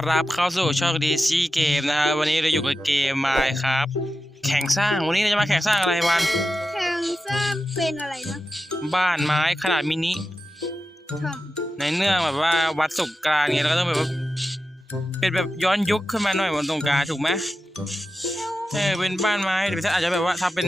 อนรับเข้าสู่ช่องดีซีเกมนะครับวันนี้เราอยู่กับเกมไมค์ครับ แข่งสร้างวันนี้เราจะมาแข่งสร้างอะไรวัน แข่งสร้างเป็นอะไรนะบ้านไม้ขนาดมินิทอมในเนื่องแบบว่าวัดสุกกลางเงี้ยเราก็ต้องแบบว่าเป็นแบบย้อนยุคขึ้นมาหน่อยบนตรงกลางถูกไหมเออเป็นบ้านไม้เดี๋ยวอาจจะแบบว่าทำเป็น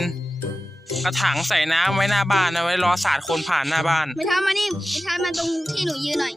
กระถางใส่น้ำไว้หน้าบ้านนะไว้รอสาดคนผ่านหน้าบ้าน ไม่ทำมานี่ไม่ทำมาตรงที่หนูยืนหน่อย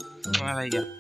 อะไรกัน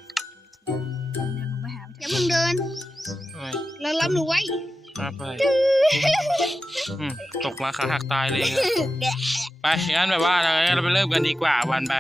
อย่าเพิ่งเดินอะไรแล้วรับหนูไว้มาไปอืมตกมาขาหักตายเลยเองอะแกะไปงั้นแบบว่าเราเราไปเริ่มกันดีกว่าวันไป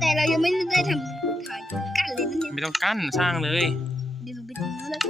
แต่เรายังไม่ได้ทำถ่ายกันเลยนั่นเนี่ยไม่ต้องกั้นสร้างเลย เดี๋ยวหนูไปดูแล้ว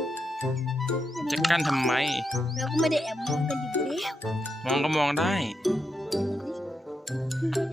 จะกั้นทำไม เราก็ไม่ได้แอบมองกันอยู่แล้วมองก็มองได้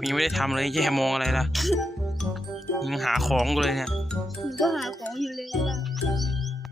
ยังไม่ได้ทำเลยแย่มองอะไรล่ะยังหาของกูเลยเนี่ย หนูก็หาของอยู่เลยว่า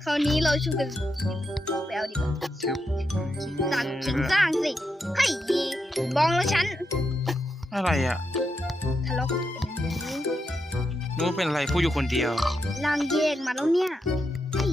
คราวนี้เราช่วยกันไปเอาดีกว่าชึบตัดขิงสร้างสิเฮ้ยบองแล้วฉัน อะไรอะทะเลาะกันเองนึกว่าเป็นอะไรพูดอยู่คนเดียวล่างแยกมาแล้วเนี่ยเฮ้ย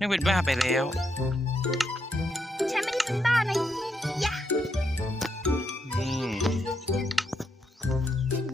ยังเป็นบ้าไปแล้วฉันไม่ได้เป็นบ้านะยะนี่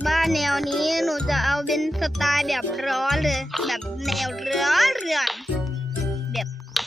บ้านแนวนี้หนูจะเอาเป็นสไตล์แบบร้อนเลย แบบแนวร้อนเรือนแบบ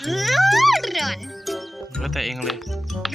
ร้อนเรือนแล้วแต่เองเลย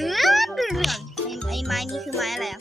ร้อนเรือนไอ้ไอ้ไม้นี่คือไม้อะไรอะ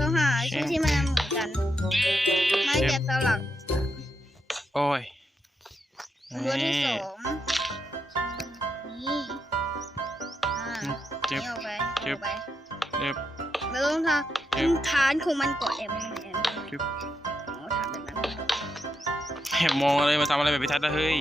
ต้องหาชื่อที่มันเหมือนกัน ไม้แกะสลัก โอ้ยตัวที่นี่สองนี่อ่าเจ็บนี่ออกไปเจ็บออกไปเจ็บเราต้องทเจ็บำฐานของมันก่อนแอมแอมเจ็บเอาทำแบบนั้นแอบมองอะไรมาทำอะไรแบบพิทัศน์นะเฮ้ย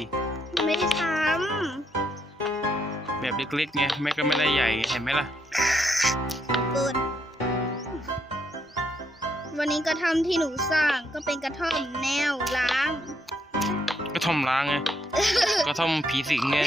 ไม่ได้ท แบบเล็กๆไงแม่ก็ไม่ได้ใหญ่เห็นไหมล่ะำเกินวันนี้กระท่อมที่หนูสร้างก็เป็นกระท่อมแนวล้างก็ท่อมล้างไงก็ท่อมผีสิงไง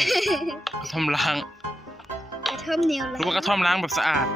ก็ท่อมล้างกระท่อมแนวล้ารู้งว่ากระท่อมล้างแบบสะอาด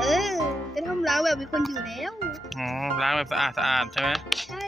เออกระท่อมล้างแบบมีคนอยู่แล้วอ๋อล้างแบบสะอาดสะอาดใช่ไหมใช่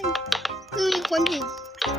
คือมีคนอยู่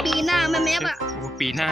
ปีหน้าแม่แม่อะโอ้โหปีหน้า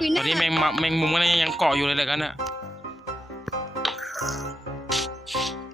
ปีหตอน้านนี้แมงมะแมงมุมก็ยังเกาะอยู่เลยเลยกันอะ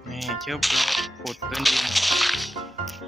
นี่เชื่อขุดพื้นดิน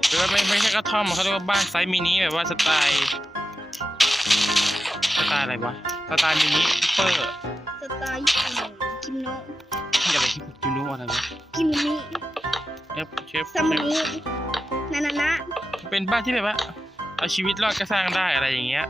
คือว่าไม่ไม่ใช่กระท่อมเขาเรียกว่าบ้านไซส์มินิแบบว่าสไตล์สไตล์อะไรวะสไตล์มินิเปอร์สไตล์ญี่ปุ่นกิมโนะอย่าไปจูโน่อะไรวะกิมมิเชฟเชฟซามุนินานานะเป็นบ้านที่แบบว่า เอาชีวิตรอดก็สร้างได้อะไรอย่างเงี้ย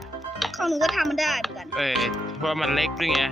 ของหนูก็ทำมันได้เหมือนกัน เออเพราะว่ามันเล็กด้วยไง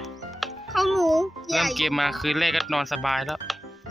ของหนูใหเริ่ญ่มเกมมาคืนแรกก็นอนสบายแล้ว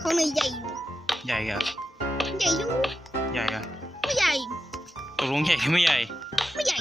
ของหนูใหญ่อยู่ใหญ่อะใหญ่อยู่ใหญ่อะไม่ใหญ่ ตกลงใหญ่หรือไม่ใหญ่ไม่ใหญ่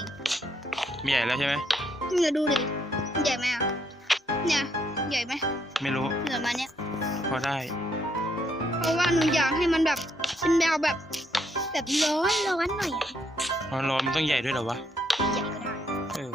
ไม่ใหญ่แล้วใช่ไหมเนี่ยดูดิใหญ่ไหมอะ เนี่ย ใหญ่ไหมไม่รู้เหนือมาเนี่ย พอได้เพราะว่าหนูอยากให้มันแบบเป็นแนวแบบ แบบร้อนร้อนหน่อยอะ พอร้อนมันต้องใหญ่ด้วยเหรอวะ ใหญ่ก็ได้เออ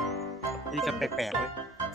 นี่ก็แปลกๆเลย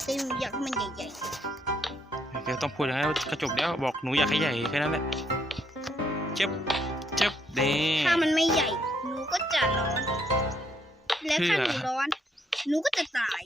แต่หนูอยากให้มันใหญ่เดี๋ยวต้องพูดอย่างนั้นก็จบแล้วบอกหนูอยากให้ใหญ่แค่นั้นแหละเจ็บเจ็บเด้ๆ ถ้ามันไม่ใหญ่ หนูก็จะร้อน และถ้าหนูร้อน หนูก็จะตาย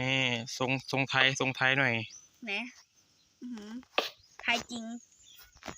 นี่ทรงทรงไทยทรงไทยหน่อย นะอื้อหือไทยจริง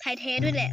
ไทยเทด้วยแหละ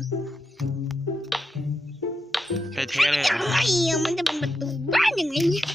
ไทยแท้เลยยังไงอะมันจะเป็นประตูบ้านยังไงเนี่ย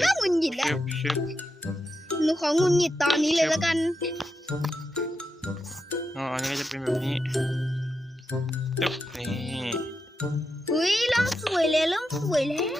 น่าหงุนหงิดแล้เจ็วบเจ็บหนูของุนหงิดตอนนี้เลยแล้วกันอ๋ออันนี้ก็จะเป็นแบบนี้เจ็บนี่อุ้ยเริ่มสวยแล้วเริ่มสวยแล้ว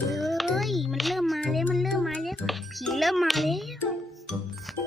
เฮ้ยมันเริ่มมาแล้วมันเริ่มมาแล้วผีเริ่มมาแล้วโอ้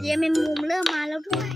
เรียนแมงมุมเริ่มมาแล้วด้วย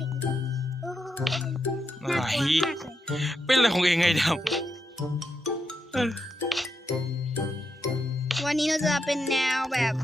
โอ้อะไรน่ากลัวมากเลย เป็นอะไรของเองไงดวันนี้เราจะเป็นแนวแบบ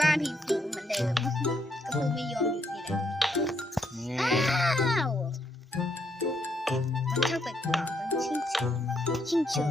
บ้านผีสิงเหมือนเดิม ก็คือไม่ยอมอยู่นี่แหละอ้าวมันช่างแปลกๆกันชิงชิงชิงชิง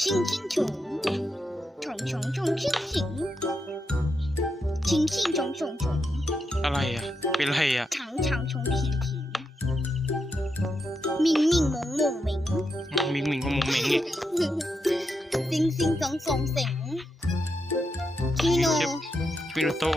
ชิงชิงชิงชงชงชงชิงชิง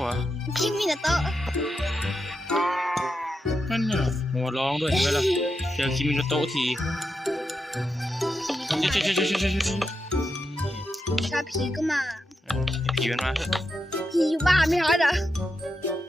เหรอคิมิโนโตะนั่นน่ะหัวร้องด้วยเห็นไหมล่ะเจอคิมิโนโตะทีเจ๊เจ๊เจ๊เจ๊เจ๊เจ๊เจ๊ถ้าผีก็มาผีมันมาเถอะผีอยู่บ้านไม่ร้อยเหรอ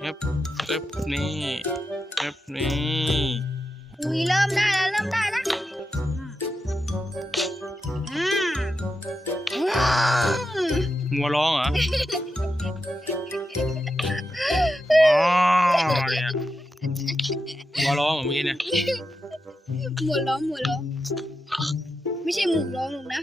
เอ๊บเอ๊บนี่เอ๊บนี่อุ้ยเริ่มได้แล้วเริ่มได้แล้วอืมอืมอืมหัวร้องเหรออ๋ หัวร้องเหรอเมื่อกี้เนี่ยหมูร้องหมูร้องไม่ใช่หมูร้องหรอกนะ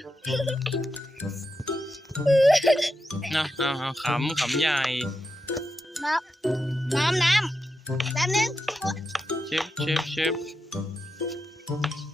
นะเอาเอาขำขำใหญ่น้ำน้ำน้ำแป๊บนึงเชฟเชฟเชฟ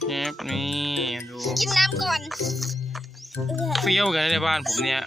เชฟนี่ดูกินน้ำก่อนเออเฟี้ยวกันในบ้านผมเนี่ย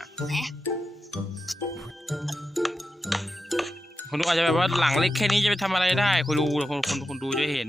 คนดูอาจจะแบบว่าหลังเล็กแค่นี้จะไปทำอะไรได้คุณดูคนคนคนดูจะเห็น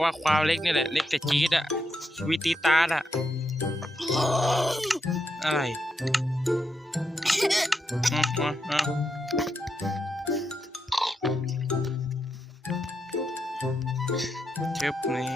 ว่าความเล็กนี่แหละ เล็กแต่จี๊ดอะชีวิตตีตาดอะอะไรเอาเอาเอาเชฟนี่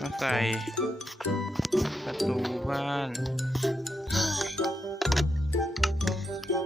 มาใส่ประตูบ้าน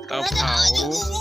เตาเผา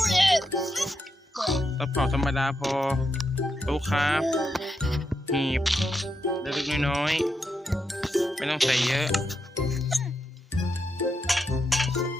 เตาเผาธรรมดาพอโต๊ะครับหีบเล็กๆน้อยๆไม่ต้องใส่เยอะ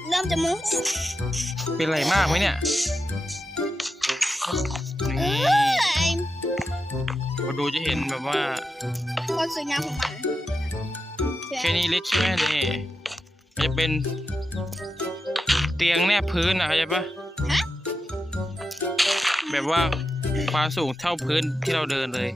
เริ่มจะมุ้งเป็นไรมากไหมเนี่ยเอนี่อพอดูจะเห็นแบบว่าความสวยงามของมันแค่นี้เล็กใช่ไหมนี่มันจะเป็นเตียงแนบพื้นนะเข้าใจปะ แบบว่าความสูงเท่าพื้นที่เราเดินเลย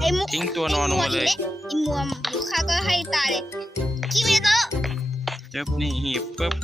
ไอ้มุกทิ้งตัวนอนลงมาเลยไอ้มัวอยู่ข้าก็ให้ตายเลยคิมิโนโตะเจ็บนี่หีบปึ๊บ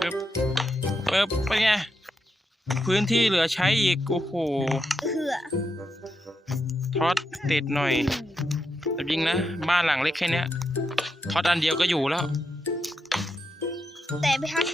ปึ๊บปึ๊บเป็นไงพื้นที่เหลือใช้อีก โอ้โหเหือท็อตติดหน่อยแต่จริงนะ บ้านหลังเล็กแค่เนี้ยท็อตอันเดียวก็อยู่แล้ว แต่ไปทัก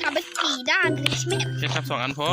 ทำไปสี่ด้านเลยใช่ไหมเนี่ยแค่ทับสองอันพอ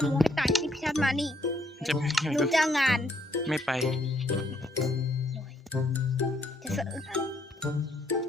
ข้ามัวให้ตายที่พิทัศน์มานี่จะไม่ดูจ้างงานไม่ไป จะสะอึก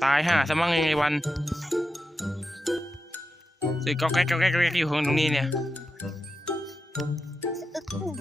ตายห่าซะมั่งในวันสิก็แก๊กก็แก๊กก็แก๊กอยู่ตรงนี้เนี่ยสะอึกอู้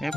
เอ๊บ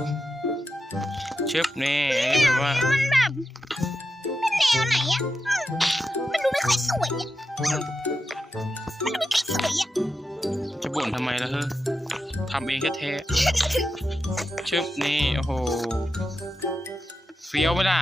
เชฟนี่แบบว่า องแท้ๆเชฟนี่โอ้โหเฟี้ยวไหมล่ะ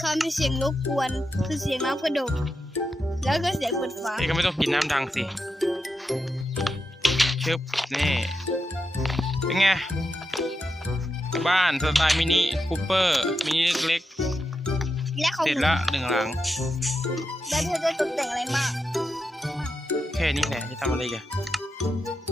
เขามีเสียงรบกวนคือเสียงน้ำกระดก แล้วก็เสียงเปิดฟ้าเอ้ก็ไม่ต้องกินน้ำดังสิชึบนี่เป็นไงบ้านสไตล์มินิคูเปอร์มินิเล็กและของๆเสร็จหนูละหนึ่งหลัง แล้วเธอจะตกแต่งอะไรมากแค่นี้แหละจะทำอะไรกันขอ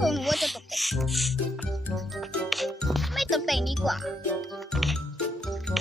งหนูว่าจะตกแต่งไม่ตกแต่งดีกว่า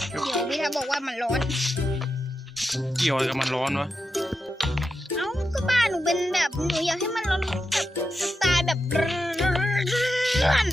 เดี๋ยวพี่ทับบอกว่ามันร้อน เกี่ยวอะไรกับมันร้อนวะเอ้าก็บ้านหนูเป็นแบบหนูอยากให้มันร้อนแบบสไตล์แบบเรือน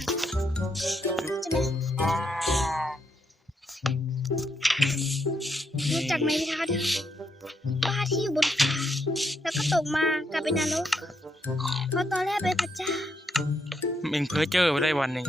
องเพ้อเจอไปได้วันหนึ่ง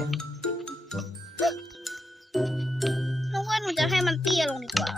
หนูว่าหนูจะให้มันเตี้ยลงดีกว่า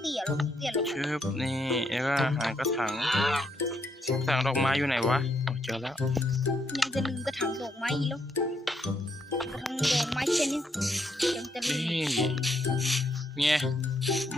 เตี้ยลง เตี้ยลง ชึบนี่แล้วก็หากระถางสั่งดอกไม้อยู่ไหนวะอ๋อเจอแล้ว ยังจะลืมกระถางดอกไม้อีกแล้วกระถางดอกไม้เช่นนี้ยังจะลืมนี่ไง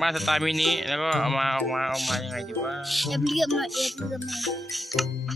บ้านสไตล์มินิแล้วก็เอามาเอามาเอามายังไงดีว่าเอ็มเลื่อมหน่อยเอ็มเลื่อมหน่อย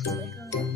สวยเกินเกิน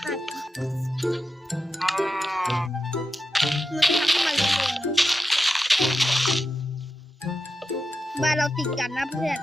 คาด ติดกันนะเพื่อน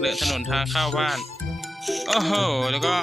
เป็นทางเดินถนนทางเข้าบ้าน โอ้โห แล้วก็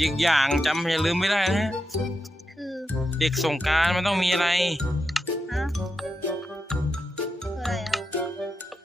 อีกอย่างจำอย่าลืมไม่ได้นะฮะคือเด็กส่งกรารมันต้องมีอะไร ฮะคืออะไรอะ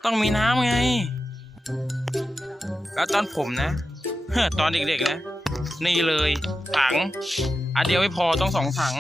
ต้องมีน้ำไง แล้วตอนผมนะเฮ้อตอนเด็กๆนะ นี่เลยถังอันเดียวไม่พอต้องสองถัง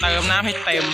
เติมน้ำให้เต็ม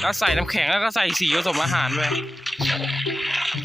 แล้วใส่น้ำแข็งแล้วก็ใส่สีผสมอาหารไป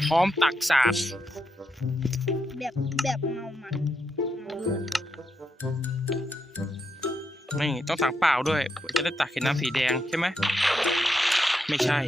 พร้อมตักสาดแบบแบบเมามันเมามันนี่ต้องถังเปล่าด้วย จะได้ตักเห็นน้ำสีแดงใช่ไหม ไม่ใช่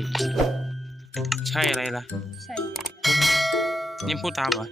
ใช่อะไรล่ะ ใช่นี่พูดตามเหรอ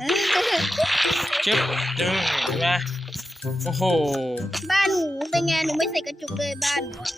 เอ้ยเจ็บเจอเห็นไหม โอ้โห บ้านหนูเป็นไงหนูไม่ใส่กระจุกเลยบ้านหนูอะ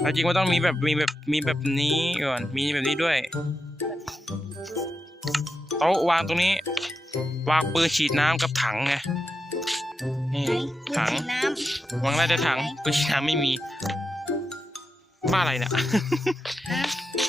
แล้วจริงว่าต้องมีแบบมีแบบมีแบบนี้ก่อน มีแบบนี้ด้วยโต๊ะวางตรงนี้ วางปืนฉีดน้ำกับถังไง นี่ไหนดูถังสีน้วางได้แต่ถังปืนฉีดน้ำไม่มี บ้าอะไรเนี่ยำนะ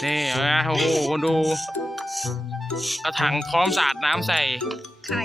นี่เอานะโอ้โหคนดูกระถังพร้อมสาดน้ำใส่ไข่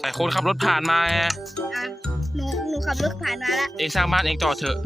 ใส่คนขับรถผ่านมาไงอะหนูหนูขับรถผ่านมาละเองสร้างบ้านเองต่อเถอะ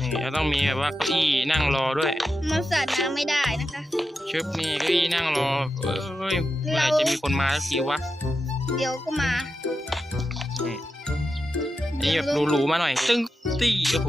นี่แล้วต้องมีแบบว่าเก้าอี้นั่งรอด้วยมันสาดน้ำไม่ได้นะคะ ชึบนี่เก้าอี้นั่งรอเอ้ยเมื่อไหร่จะมีคนมาสักทีวะเดี๋ยวก็มานี่อันนี้แบบหรูๆมาหน่อย ตึ้งตี้โอ้โห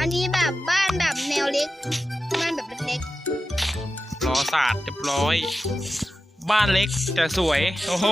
อันนี้แบบบ้านแบบแนวเล็ก รอสาดเรียบร้อย บ้านเล็กแต่สวย โอ้โห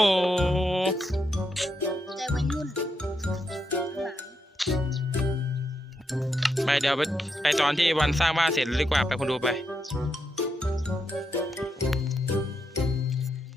ๆใจวัยรุ่นหลังไปเดี๋ยวไปไปตอนที่วันสร้างบ้านเสร็จเลยดีกว่าไปคนดูไป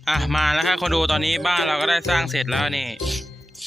อะมาแล้วครับคนดูตอนนี้บ้านเราก็ได้สร้างเสร็จแล้วนี่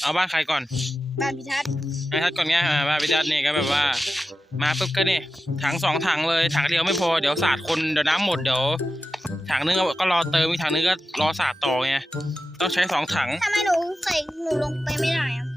เอาบ้านใครก่อน บ้านพิทัศน์ให้ทัดก่อนไงอ่าบ้านพิจัดนี่ก็แบบว่า มาปุ๊บก็นี่ถังสองถังเลยถังเดียวไม่พอเดี๋ยวสาดคนเดี๋ยวน้ำหมดเดี๋ยวถังนึงก็รอเติมอีกถังนึงก็รอสาดต่อไงต้องใช้สองถังทำไมหนูใส่หนูลงไปไม่ได้อะ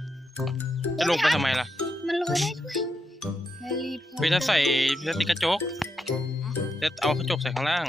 จะลงไปทำไมล่ะ มันลอยได้ด้วยแฮร์รี่พอตวิถ้าใส่พิจัดติดกระจกจะเอากระจกใส่ข้างล่าง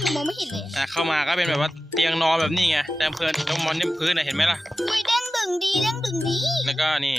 หนูมองไม่เห็นเลยอะอะเข้ามาก็เป็นแบบว่าเตียงนอนแบบนี้ไงแต่เพลินต้องมอนเนี่ยพื้นนะเห็นไหมล่ะอุ้ยเด้งดึงดีเด้งดึงดี แล้วก็นี่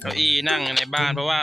เก้าอี้นั่งในบ้านเพราะว่า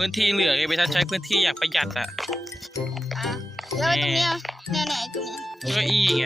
พื้นที่เหลือไงไปถ้าใช้พื้นที่อย่างประหยัดอะอะแล้วตรงเนี้ยแน่ๆตรงเนี้ยเก้าอี้ไง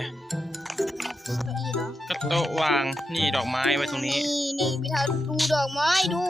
เก้าอี้เหรอก็โต๊ะวางนี่ดอกไม้ไว้ตรงนี้ นี่นี่พิทัศน์ดูดอกไม้ดู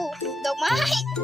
ดอกไม้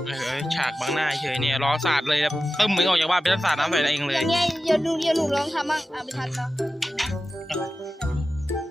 เออฉากบังหน้าเฉยเนี่ยรอสาดเลยแล้วตึ้มมึงออกจากบ้านไปสาดน้ำใส่เองเลอย ย่างเงี้ยเดี๋ยวหนูเดี๋ยวหนูลองทำบ้างอะพิทัศน์ลอง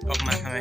ออกมาทำไม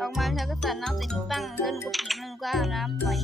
ออกมาแล้วก็สาดน้ำใส่หนูตั้งแล้วหนูก็ผีแล้วหนูก็อาบน้ำหน่อย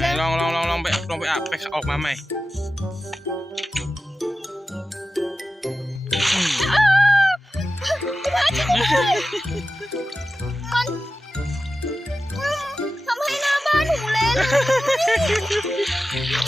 ไหนลองลองลองลองไปลองไปอาบไปออกมาใหม่อืมมันทำให้หน้าบ้านหนูเละเลย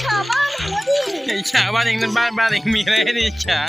ฉาบ้านหนูอะดิไอ้ฉาบ้านเองนั่นบ้านบ้านเองมีอะไรให้ดิฉา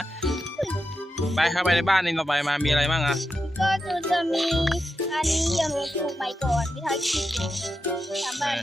ไปเข้าไปในบ้านเองต่อไปมามีอะไรบ้างอะก็จะจะมีอันนี้เดี๋ยวหนูปลูกใหม่ก่อนพิทัศน์คิดอยู่ทำบ้าน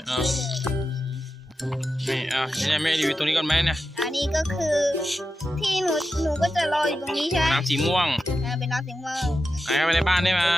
นี้เลยนี่อะนี่ไม่รีวิวตรงนี้ก่อนไหมเนี่ยอันนี้ก็คือที่หนูหนูก็จะรออยู่ตรงนี้ใช่ไหมน้ำสีม่วงอ่าเป็นน้ำเสียงว่าไหนเข้าไปในบ้านได้มา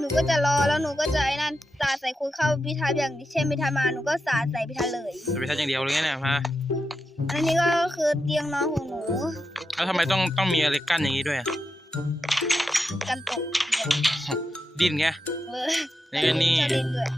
หนูก็จะรอแล้วหนูก็จะไอ้นั่นสาดใส่คุยเข้าพิทัศน์อย่างเช่นพิทัศน์มาหนูก็สาดใส่พิทัศน์เลยจะไปทัดอย่างเดียวเลยไงเนี่ยมาอันนี้ก็คือเตียงนอนของหนูแล้วทำไมต้องต้องมีอะไรกั้นอย่างนี้ด้วยอะกันตกเตียงดินไงเลยนี่ก็นี่จะเล่นด้วย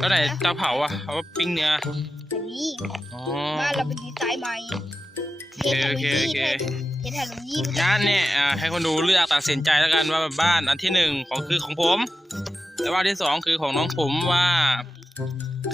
แล้วไหนเตาเผาอะเอาไว้ปิ้งเนื้อ อันนี้อ๋อ บ้านเราเป็นดีไซน์ใหม่โอเคโอเคโอเค เทเทคโนโลยีงั้นเนี่ยอ่าให้คนดูเลือกตัดสินใจแล้วกันว่าบ้านอันที่หนึ่งของคือของผม แต่ว่าอันที่สองคือของน้องผมว่า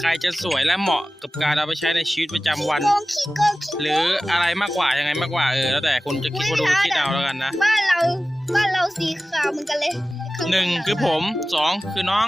ใครจะสวยและเหมาะกับการเอาไปใช้ในชีวิตประจำวัน โกงขี้โกงขี้หรืออะไรมากกว่ายังไงมากกว่าเออแล้วแต่คนจะคิดคนดูคิดเอาแล้วกันนะบ้านเราบ้านเราสีขาวเหมือนกันเลยข้าหนึ่งคือผมสองคือน้อง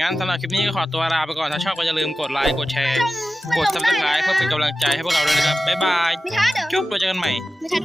งั้นสำหรับคลิปนี้ก็ขอตัวลาไปก่อน ถ้าชอบก็อย่าลืมกดไลค์ กดแชร์มันกดลงได้ subscribe เพื่อเป็นกำลังใจให้พวกเราด้วยนะครับ บ๊ายบาย ไม่ทันเด้อจุ๊บเราเจอกันใหม่ ไม่ทัน